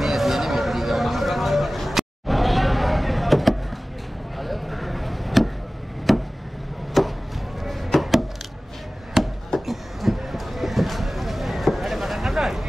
මේ තියෙන්නේ මේ පිළිගන්න.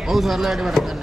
ඔව් සරලවට වැඩ ගන්න.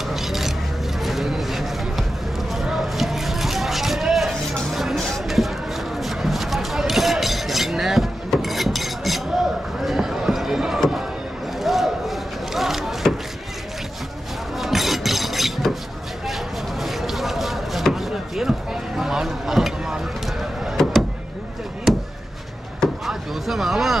ආ ජෝස මාමා.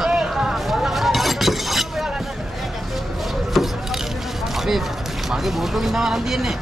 අපේ මගේ බෝට්ටුවකින් තමයි අරන් තියන්නේ.